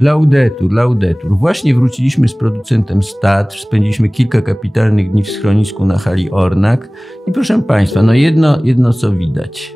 Laudetur, laudetur. Właśnie wróciliśmy z producentem z Tatr, spędziliśmy kilka kapitalnych dni w schronisku na hali Ornak i proszę Państwa, no jedno, jedno co widać.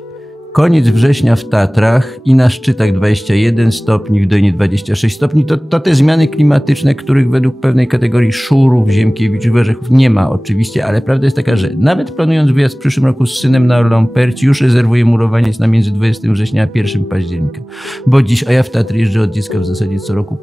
Koniec września w Tatrach i na szczytach 21 stopni, w Dojnie 26 stopni. To, to te zmiany klimatyczne, których według pewnej kategorii szurów, ziemkiewiczów, orzechów nie ma oczywiście, ale prawda jest taka, że nawet planując wyjazd w przyszłym roku z synem na Perci, już rezerwuję murowanie jest na między 20 września a 1 października. Bo dziś, a ja w Tatry jeżdżę od dziecka w zasadzie co roku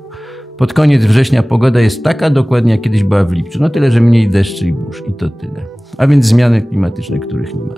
pod koniec września pogoda jest taka dokładnie, jak kiedyś była w lipcu. No tyle, że mniej deszczy i burz i to tyle. A więc zmiany klimatyczne, których nie ma.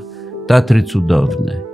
Tatry cudowne.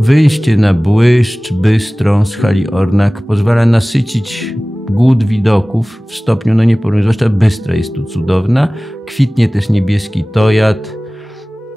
Wyjście na błyszcz bystrą z hali Ornak pozwala nasycić głód widoków w stopniu, no nie porównując, zwłaszcza Bystra jest tu cudowna. Kwitnie też niebieski tojat,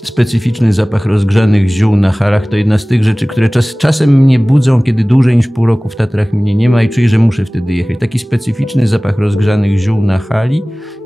specyficzny zapach rozgrzanych ziół na halach to jedna z tych rzeczy, które czas, czasem mnie budzą, kiedy dłużej niż pół roku w Tatrach mnie nie ma i czuję, że muszę wtedy jechać. Taki specyficzny zapach rozgrzanych ziół na hali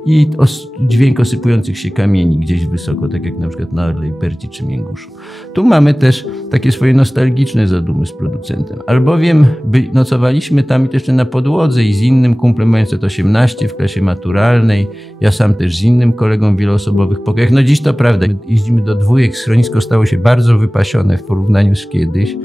i os, dźwięk osypujących się kamieni gdzieś wysoko, tak jak na przykład na Orlej Perci czy Mięguszu. Tu mamy też takie swoje nostalgiczne zadumy z producentem, albowiem by, nocowaliśmy tam i też na podłodze i z innym kumplem mając 18 w klasie maturalnej, ja sam też z innym kolegą w wieloosobowych pokojach. No dziś to prawda, jeździmy do dwójek, schronisko stało się bardzo wypasione w porównaniu z kiedyś,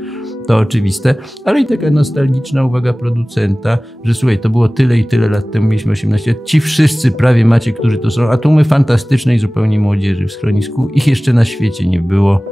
to oczywiste, ale i taka nostalgiczna uwaga producenta, że słuchaj, to było tyle i tyle lat temu, mieliśmy 18 lat, ci wszyscy prawie macie, którzy to są, a tu my fantastycznej zupełnie młodzieży w schronisku, ich jeszcze na świecie nie było,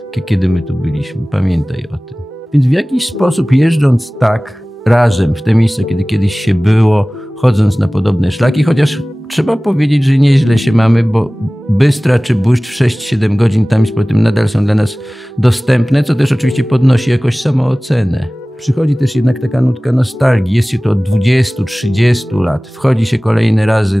kiedy my tu byliśmy, pamiętaj o tym. Więc w jakiś sposób jeżdżąc tak razem w te miejsca, kiedy kiedyś się było, chodząc na podobne szlaki, chociaż trzeba powiedzieć, że nieźle się mamy, bo Bystra czy Błyszcz w 6-7 godzin tam z tym nadal są dla nas dostępne, co też oczywiście podnosi jakoś samoocenę. Przychodzi też jednak taka nutka nostalgii. Jest się to od 20-30 lat. Wchodzi się kolejne razy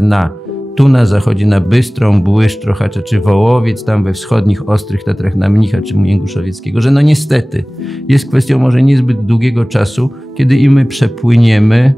na tu na zachodzie na Bystrą, Błyszcz, Trochacza czy Wołowiec, tam we wschodnich Ostrych Tatrach na Mnicha czy Młęguszowieckiego, że no niestety jest kwestią może niezbyt długiego czasu, kiedy i my przepłyniemy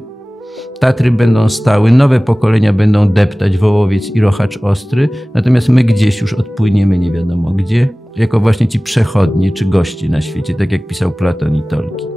Tatry będą stały, nowe pokolenia będą deptać Wołowiec i Rochacz Ostry, natomiast my gdzieś już odpłyniemy nie wiadomo gdzie, jako właśnie ci przechodnie czy goście na świecie, tak jak pisał Platon i Tolkien.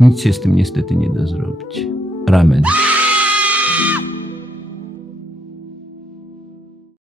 Nic się z tym niestety nie da zrobić. Ramen.